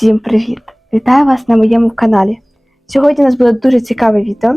Всім привіт! Вітаю вас на моєму каналі. Сьогодні у нас буде дуже цікаве відео.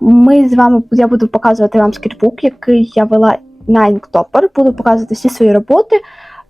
Ми з вами я буду показувати вам скріпбук, який я вела на Inktopper. Буду показувати всі свої роботи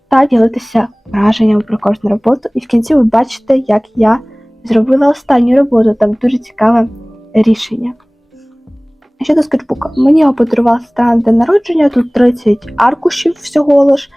та ділитися враженнями про кожну роботу. І в кінці ви бачите, як я зробила останню роботу. Там дуже цікаве рішення. Щодо скетчбука, мені його подарував стан день народження, тут 30 аркушів всього лиш.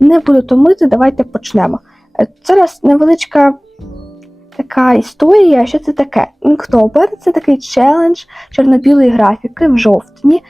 Не буду томити, давайте почнемо. Е, Зараз невеличка така історія. Що це таке? Inktober – це такий челендж чорно-білої графіки в жовтні.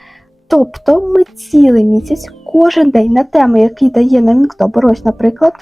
Тобто ми цілий місяць, кожен день на теми, які дає нам Inktober, ось, наприклад,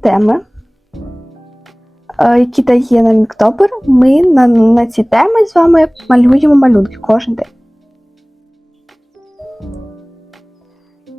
теми, е, які дає нам Inktober, ми на, на ці теми з вами малюємо малюнки кожен день.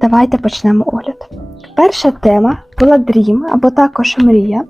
Давайте почнемо огляд. Перша тема була Dream, або також мрія.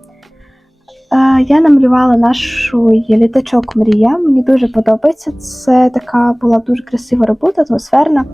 Е, Я намалювала нашу літачок Мрія. Мені дуже подобається. Це така була дуже красива робота, атмосферна.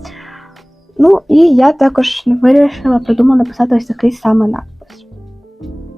Ну і я також вирішила придумала написати ось такий саме надпис.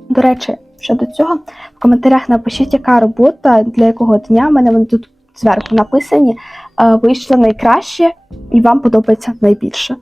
До речі, щодо цього, в коментарях напишіть, яка робота для якого дня. У мене вони тут зверху написані. е, Вийшла найкраще і вам подобається найбільше.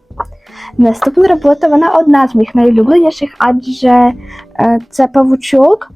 Наступна робота вона одна з моїх найулюбленіших, адже е, це павучок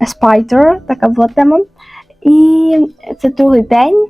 Spider, така була тема. І це другий день.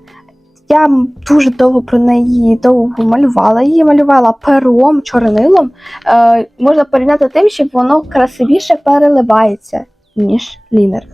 Я дуже довго про неї довго малювала. Її малювала пером, чорнилом. Е, можна порівняти тим, що воно красивіше переливається, ніж лінер.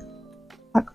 Так.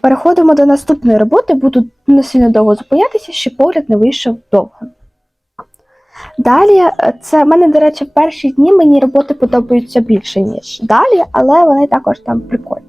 Переходимо до наступної роботи. Буду не сильно довго зупинятися, щоб погляд не вийшов довгим. Далі, е, це в мене, до речі, в перші дні мені роботи подобаються більше, ніж далі, але вони також там прикольні.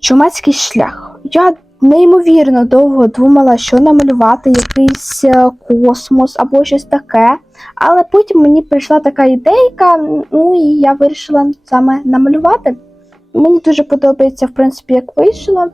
Чумацький шлях. Я неймовірно довго думала, що намалювати якийсь е, космос або щось таке. Але потім мені прийшла така ідейка, ну і я вирішила саме намалювати. Мені дуже подобається, в принципі, як вийшло.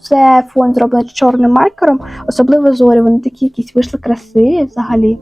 Це фон зроблений чорним маркером, особливо зорі. Вони такі якісь вийшли красиві взагалі.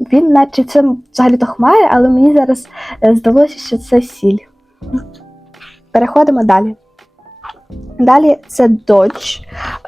Він, наче це взагалі-то хмари, але мені зараз е, здалося, що це сіль. Переходимо далі. Далі це Dodge.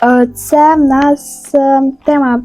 Е, Це в нас е, тема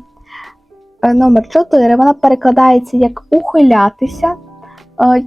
номер 4. Вона перекладається як ухилятися.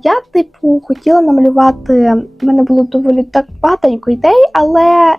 Я, типу, хотіла намалювати. В мене було доволі так багатенько ідей, але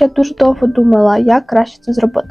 я дуже довго думала, як краще це зробити.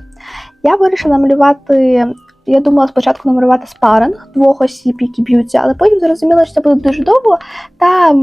Я вирішила намалювати я думала спочатку намалювати спаринг двох осіб, які б'ються, але потім зрозуміла, що це буде дуже довго, та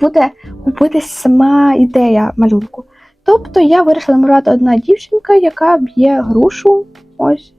буде губитись сама ідея малюнку. Тобто я вирішила намалювати одна дівчинка, яка б'є грушу. Ось.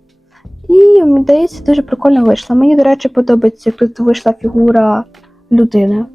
І мені здається, дуже прикольно вийшло. Мені, до речі, подобається, як тут вийшла фігура людини.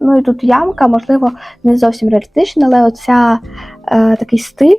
Ну і тут ямка, можливо, не зовсім реалістична, але оця е, такий стиль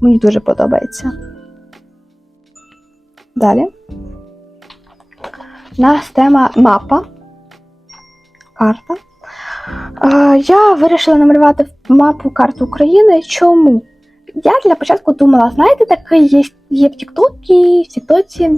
мені дуже подобається. Далі. У нас тема мапа. Карта. Я вирішила намалювати мапу карту України. Чому? Я для початку думала, знаєте, такий є, є в Тіктокі, в Тіктоці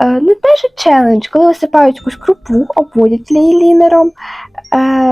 е, не теж челендж, коли висипають якусь крупу, обводять її лінером. Е,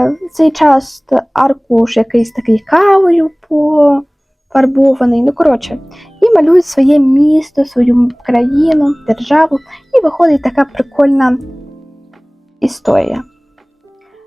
в цей час аркуш якийсь такий кавою пофарбований. Ну, коротше, і малюють своє місто, свою країну, державу, і виходить така прикольна історія.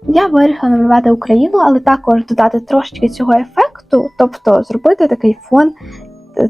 Я вирішила намалювати Україну, але також додати трошечки цього ефекту, тобто зробити такий фон,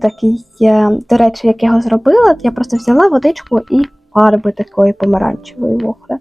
такий, е, до речі, як я його зробила, я просто взяла водичку і фарби такої помаранчевої вохри.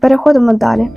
Переходимо далі.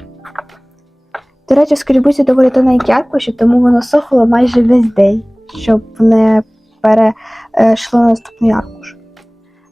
До речі, в скрібуці доволі тоненькі аркуші, тому воно сохло майже весь день, щоб не перейшло на наступний аркуш.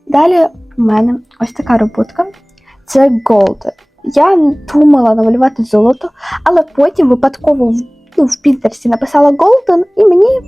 Далі у мене ось така роботка. Це Gold. Я думала намалювати золото, але потім випадково ну, в Пінтерсі написала Golden, і мені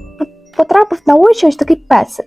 потрапив на очі ось такий песик.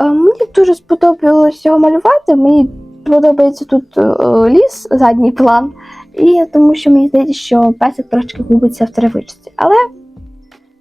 Е, мені дуже сподобалось його малювати. Мені подобається тут е, ліс, задній план, і тому що мені здається, що песик трошки губиться в травичці. Але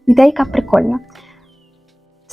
ідейка прикольна.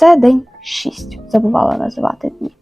Це день 6, забувала називати дні.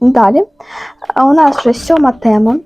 Далі у нас вже сьома тема,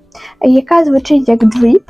яка звучить як дріп.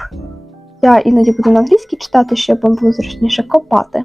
Я іноді буду на англійській читати, щоб вам було зручніше копати,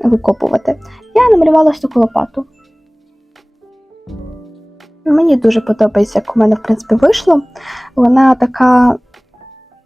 викопувати. Я намалювала ось таку лопату. Мені дуже подобається, як у мене, в принципі, вийшло. Вона така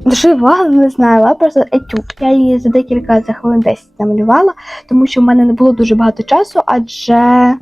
жива, не знаю, але просто етюд. Я її за декілька за хвилин 10 намалювала, тому що в мене не було дуже багато часу, адже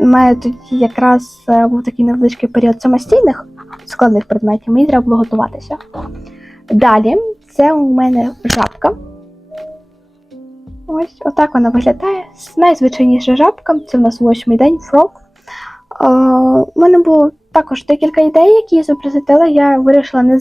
в мене тоді якраз е, був такий невеличкий період самостійних складних предметів, мені треба було готуватися. Далі, це у мене жабка. Ось, отак вона виглядає. Найзвичайніша жабка, це в нас восьмий день, фрог. Е, у мене було також декілька ідей, які я але я вирішила не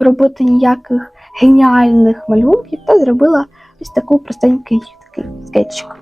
зробити ніяких геніальних малюнків та зробила ось таку простенький такий скетчик.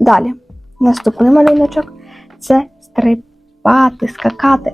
Далі, наступний малюночок це стрибати, скакати.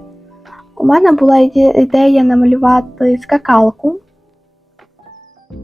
У мене була ідея намалювати скакалку,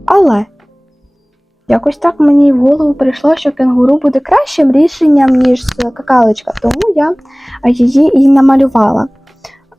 але якось так мені в голову прийшло, що кенгуру буде кращим рішенням, ніж скакалочка, тому я її і намалювала.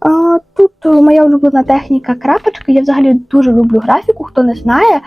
А, Тут е, моя улюблена техніка крапочки. Я взагалі дуже люблю графіку, хто не знає,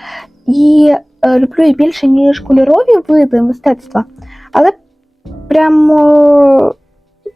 і е, люблю її більше, ніж кольорові види мистецтва. Але прямо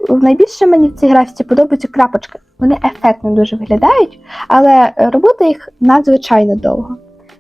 найбільше мені в цій графіці подобаються крапочки. Вони ефектно дуже виглядають, але е, робити їх надзвичайно довго.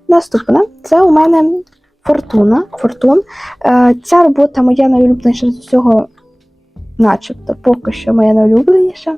Наступна це у мене фортуна. Фортун. Е, Ця робота моя найулюбленіша з усього, начебто, поки що моя найулюбленіша.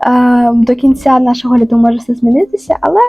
Е, До кінця нашого ліду може все змінитися, але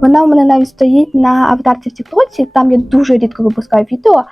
вона у мене навіть стоїть на аватарці в Тіктоці. Там я дуже рідко випускаю відео,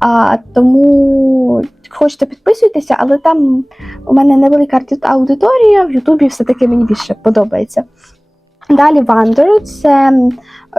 а, тому хочете підписуйтеся, але там у мене невелика аудиторія, в Ютубі все-таки мені більше подобається. Далі Wonder це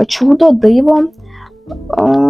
чудо, диво.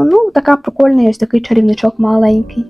Ну, така прикольний ось такий чарівничок маленький.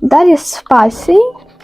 Далі Spicy.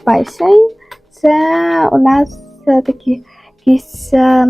Spicy це у нас е, такі якісь е,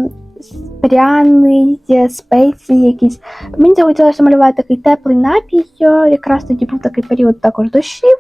пряний, е, спеції якісь. Мені захотілося малювати такий теплий напій. Якраз тоді був такий період також дощів.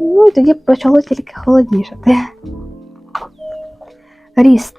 Ну і тоді почало тільки холоднішати. Ріст.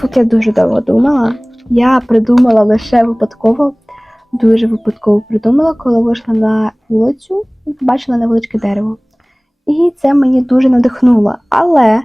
Тут я дуже довго думала. Я придумала лише випадково, дуже випадково придумала, коли вийшла на вулицю і побачила невеличке дерево. І це мені дуже надихнуло. Але е,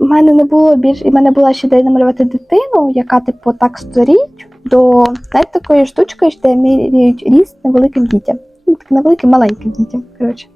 в мене не було більш. І в мене була ще ідея намалювати дитину, яка, типу, так стоїть до навіть такої штучки, де міряють ріст невеликим дітям. Ну, невеликим маленьким дітям. Коротше,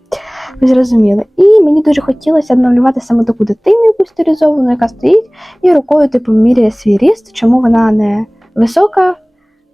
ви зрозуміли. І мені дуже хотілося намалювати саме таку дитину, якусь стилізовану, яка стоїть, і рукою, типу, міряє свій ріст, чому вона не висока.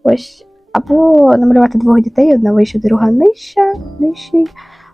Ось. Або намалювати двох дітей, одна вища, друга нижча, нижчий.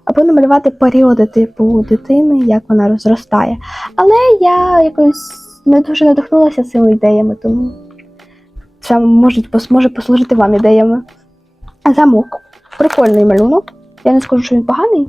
Або намалювати періоди типу дитини, як вона розростає. Але я якось не дуже надихнулася цими ідеями, тому це можуть, може послужити вам ідеями. Замок. Прикольний малюнок. Я не скажу, що він поганий.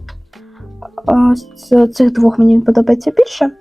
З цих двох мені подобається більше.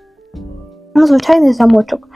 Ну, звичайний замочок.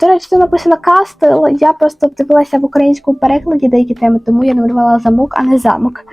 До речі, тут написано кастел. Я просто дивилася в українському перекладі деякі теми, тому я намалювала замок, а не замок.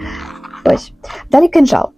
Ось. Далі кинжал.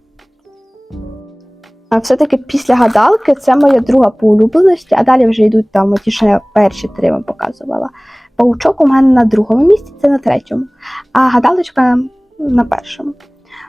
А все-таки після гадалки це моя друга по улюбленості, а далі вже йдуть там ті, я перші три вам показувала. Паучок у мене на другому місці, це на третьому, а гадалочка на першому.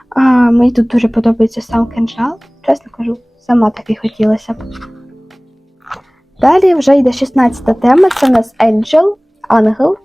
А, мені тут дуже подобається сам кинжал, чесно кажу, сама таки хотілося б. Далі вже йде 16 тема, це у нас Angel, ангел.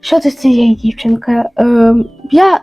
Що це з цієї дівчинки? Е, я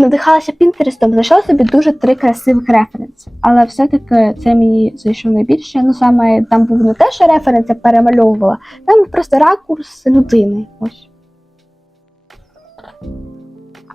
надихалася Пінтерестом, знайшла собі дуже три красивих референси. Але все-таки це мені зайшло найбільше. Ну саме там був не те, що референс я перемальовувала, там був просто ракурс людини. Ось.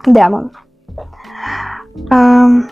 Демон. Ем,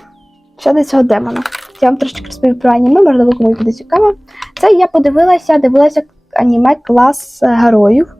щодо цього демона. Я вам трошки розповім про аніме, можливо, комусь буде цікаво. Це я подивилася, дивилася аніме клас героїв.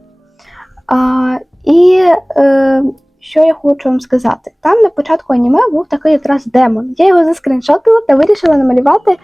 А, і е, що я хочу вам сказати? Там на початку аніме був такий якраз демон. Я його заскріншотила та вирішила намалювати.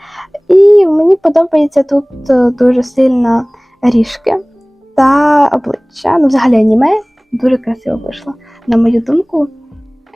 І мені подобається тут е, дуже сильно ріжки та обличчя. Ну, взагалі аніме дуже красиво вийшло, на мою думку.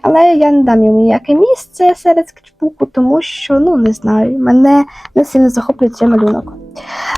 Але я не дам йому ніяке місце серед скетчбуку, тому що, ну не знаю, мене не сильно захоплює цей малюнок.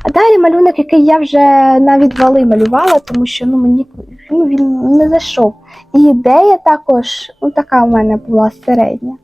А далі малюнок, який я вже на відвали малювала, тому що ну, мені ну, він не зайшов. І ідея також ну, така у мене була середня.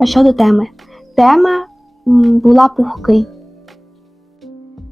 А щодо теми? Тема була пухкий.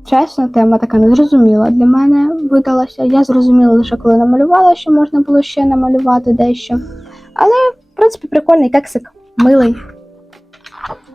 Чесно, тема така незрозуміла для мене видалася. Я зрозуміла лише коли намалювала, що можна було ще намалювати дещо. Але, в принципі, прикольний кексик, милий.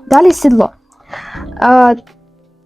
Далі сідло.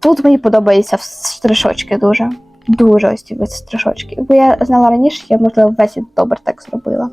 Тут мені подобаються стрижочки дуже. Дуже ось ці ось стрижочки. Якби я знала раніше, я, можливо, весь добре так зробила.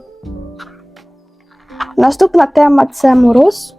Наступна тема це мороз.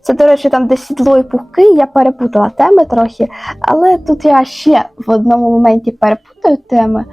Це, до речі, там, де сідло і пухки, я перепутала теми трохи, але тут я ще в одному моменті перепутаю теми,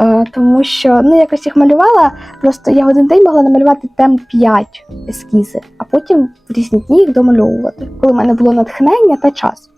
е, тому що ну, якось їх малювала, просто я в один день могла намалювати тем 5 ескізи, а потім в різні дні їх домальовувати, коли в мене було натхнення та час.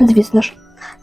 Звісно ж,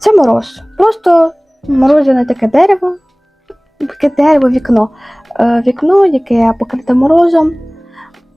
це мороз. Просто морозяне таке дерево, таке дерево, вікно. Е, Вікно, яке покрите морозом.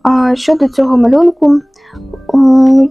А щодо цього малюнку,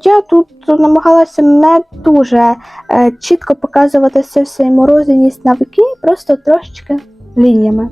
я тут намагалася не дуже е, чітко показувати всю всю морозиність на віки, просто трошечки лініями.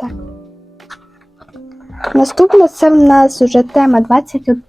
Так. Наступна це в нас вже тема 21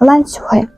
ланцюги.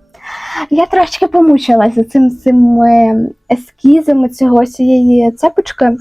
Я трошки помучилася цим цим е, ескізами цього цієї цепочки,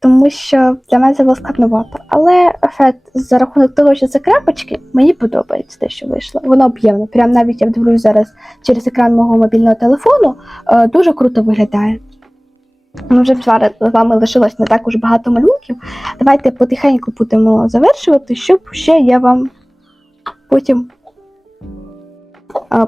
тому що для мене це було складновато. Але ефект за рахунок того, що це крапочки, мені подобається те, що вийшло. Воно об'ємне. Прям навіть я дивлюсь зараз через екран мого мобільного телефону, е, дуже круто виглядає. Ну, вже з вами лишилось не так уж багато малюнків. Давайте потихеньку будемо завершувати, щоб ще я вам потім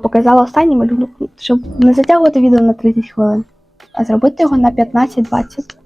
показала останній малюнок, щоб не затягувати відео на 30 хвилин, а зробити його на 15-20.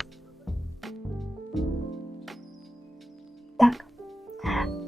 Так.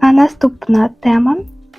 А наступна тема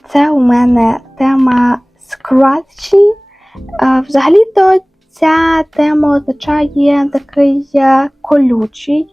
це у мене тема скратчі. Взагалі-то ця тема означає такий е, колючий,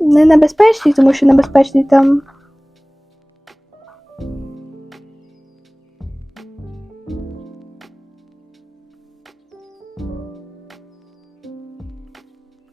не небезпечний, тому що небезпечний там.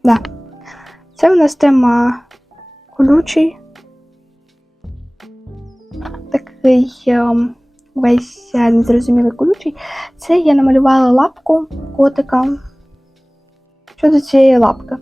Да. Це у нас тема колючий. Такий ем, весь незрозумілий колючий. Це я намалювала лапку котика. Щодо цієї лапки.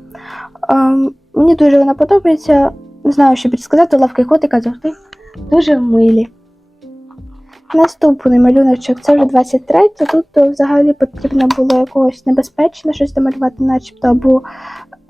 Ем, мені дуже вона подобається. Не знаю, що підсказати, лапки котика завжди дуже милі. Наступний малюночок, це вже 23 Тут взагалі потрібно було якогось небезпечне щось домалювати, начебто, або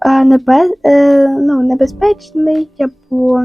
небе, е, ну, небезпечний, або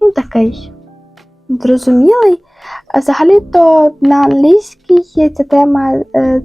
ну, такий зрозумілий. Взагалі-то на англійській ця тема е,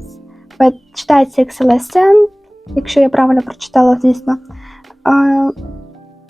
читається як Celescent, якщо я правильно прочитала, звісно.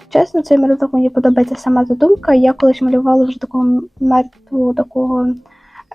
Чесно, цей малюнок мені подобається сама задумка. Я колись малювала вже такого мертвого такого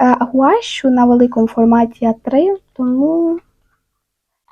е, гуашу на великому форматі А3, тому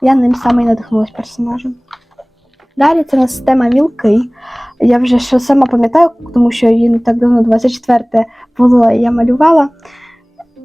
я ним саме і надихнулася персонажем. Далі це у нас тема мілки. Я вже що сама пам'ятаю, тому що її не так давно, 24 було, я малювала.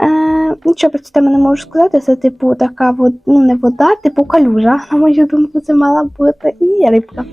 Е, нічого про цю тему не можу сказати. Це, типу, така вод, ну, не вода, типу калюжа, на мою думку, це мала бути, і рибка.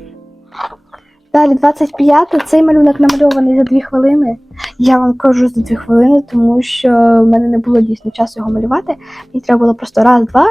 Далі 25 цей малюнок намальований за 2 хвилини. Я вам кажу за 2 хвилини, тому що в мене не було дійсно часу його малювати. Мені треба було просто раз-два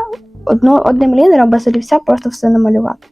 одним лінером без олівця просто все намалювати.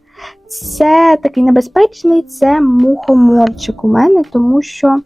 Це такий небезпечний, це мухоморчик у мене, тому що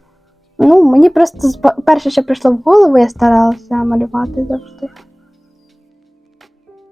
ну, мені просто перше, що прийшло в голову, я старалася малювати завжди.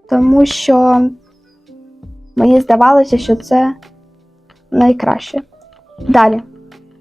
Тому що мені здавалося, що це найкраще. Далі.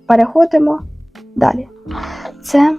Переходимо далі. Це,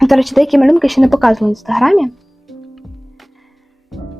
до речі, деякі малюнки ще не показували в інстаграмі.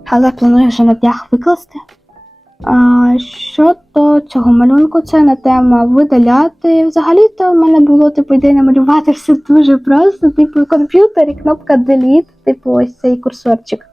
Але планую вже на днях викласти. А, щодо цього малюнку, це на тема видаляти. Взагалі-то в мене було типу ідея намалювати все дуже просто, типу комп'ютер і кнопка Delete, типу ось цей курсорчик.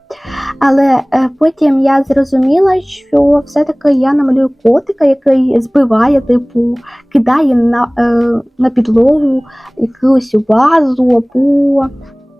Але е, потім я зрозуміла, що все-таки я намалюю котика, який збиває, типу, кидає на, е, на підлогу якусь вазу або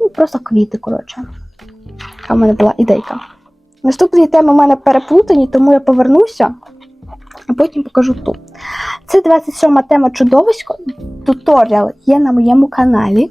ну, просто квіти, коротше. така в мене була ідейка. Наступні теми у мене переплутані, тому я повернуся, а потім покажу ту. Це 27 тема чудовисько. Туторіал є на моєму каналі.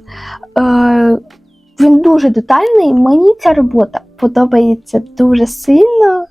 Е, він дуже детальний. Мені ця робота подобається дуже сильно.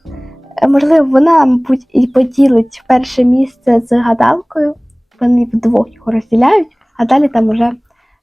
Е, Можливо, вона, мабуть, і поділить перше місце з гадалкою. Вони вдвох його розділяють, а далі там уже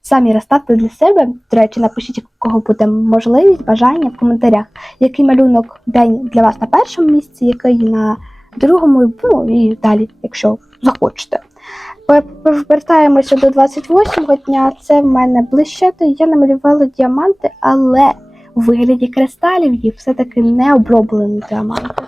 самі розставте для себе. До речі, напишіть, у кого буде можливість, бажання в коментарях, який малюнок день для вас на першому місці, який на другому, ну і далі, якщо захочете. Повертаємося до 28-го дня. Це в мене блищати. Я намалювала діаманти, але у вигляді кристалів їх все-таки не оброблені діаманти.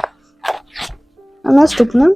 Наступне.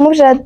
Ми вже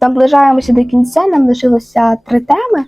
наближаємося до кінця, нам лишилося три теми.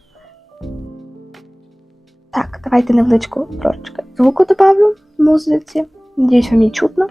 Так, давайте невеличку трошечки звуку добавлю в музиці. Надіюсь, вам її чутно.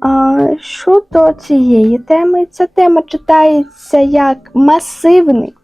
А, щодо цієї теми, ця тема читається як масивний,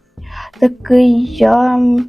такий ем,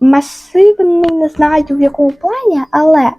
масивний, не знаю в якому плані, але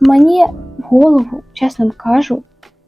мені в голову, чесно кажу,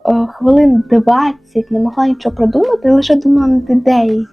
е, хвилин 20 не могла нічого продумати, лише думала над ідеєю.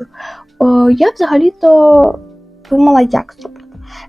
Е, Я взагалі-то думала, як зробити.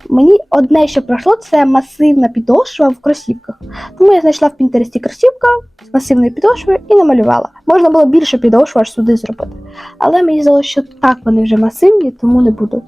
Мені одне, що пройшло, це масивна підошва в кросівках. Тому я знайшла в Пінтересті кросівка з масивною підошвою і намалювала. Можна було більше підошву аж сюди зробити. Але мені здалося, що так вони вже масивні, тому не буду.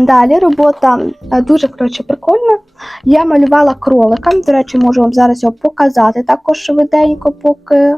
Далі робота е, дуже коротше прикольна. Я малювала кролика. До речі, можу вам зараз його показати також швиденько, поки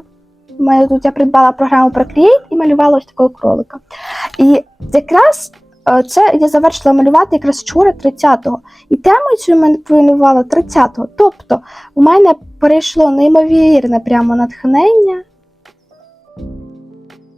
мене тут я придбала програму Procreate і малювала ось такого кролика. І якраз це я завершила малювати якраз вчора, 30-го. І темою цю я малювала 30-го. Тобто у мене перейшло неймовірне прямо натхнення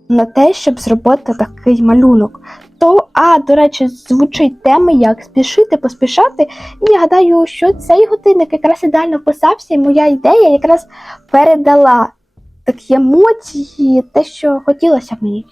на те, щоб зробити такий малюнок. То, а, до речі, звучить теми як спішити, поспішати. І я гадаю, що цей годинник якраз ідеально вписався, і моя ідея якраз передала такі емоції, те, що хотілося мені.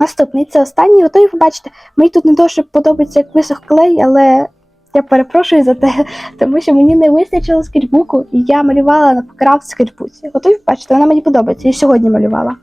Наступний це останній. Готові побачити. Мені тут не дуже подобається, як висох клей, але я перепрошую за те, тому що мені не вистачило скетчбуку, і я малювала на крафт в скетчбуці. Готові побачити? Вона мені подобається. Я сьогодні малювала.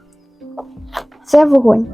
Це вогонь.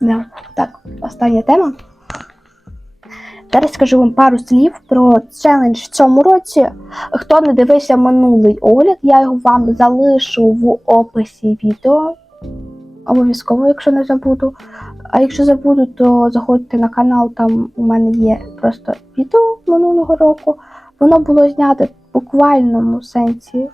Да. Так, остання тема. Зараз скажу вам пару слів про челендж в цьому році. Хто не дивився минулий огляд, я його вам залишу в описі відео. Обов'язково, якщо не забуду. А якщо забуду, то заходьте на канал, там у мене є просто відео минулого року. Воно було знято в буквальному сенсі,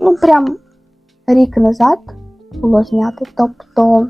ну прям рік назад було знято. Тобто,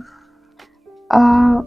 а,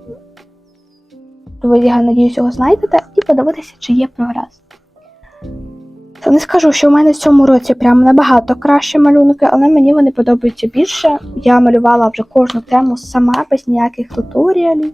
ви, я надіюсь, його знайдете і подивитися, чи є прогрес. Та Не скажу, що в мене в цьому році прям набагато краще малюнки, але мені вони подобаються більше. Я малювала вже кожну тему сама, без ніяких туторіалів.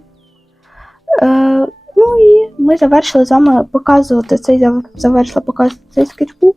Е, ну і ми завершили з вами показувати цей зав- завершила показувати цей скетчбук.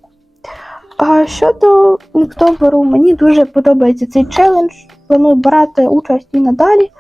А щодо Октоберу, мені дуже подобається цей челендж. Планую брати участь і надалі.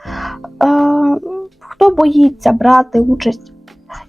Е, хто боїться брати участь?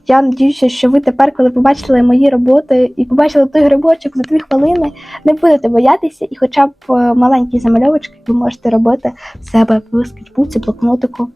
Я надіюся, що ви тепер, коли побачили мої роботи і побачили той грибочок за дві хвилини, не будете боятися, і хоча б е, маленькі замальовочки ви можете робити в себе в скетчбуці, блокнотику.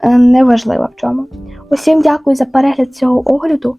Е, Неважливо в чому. Усім дякую за перегляд цього огляду.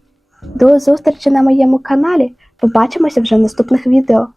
До зустрічі на моєму каналі. Побачимося вже в наступних відео.